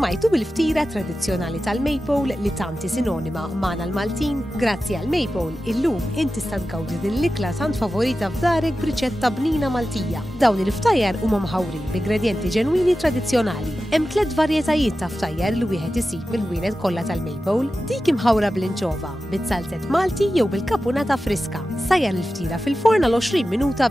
Smajtu bil-ftira tradizzjonali tal-Maypole li tanti sinonima magħna l-Maltin, grazzi għal Maypole illum inti sta tgawdi din l-ikla sant favorita f'darek briċetta bnina Maltija. Dawn il-ftajjar huma mħawrin bi gradjenti ġenwini tradizzjonali. Hemm tliet varjetajiet ta' ftajjar li wieħed isib mill-ħwienet kollha tal-Maypole. Dik imħawra bl-inċova, Bizzalzet Malti jew bil-kapunata friska. Sajjar il-ftira fil-forn għal 20 minuta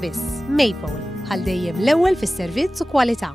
biss. Maypole, bħal dejjem l-ewwel fis-servizz u kwalità.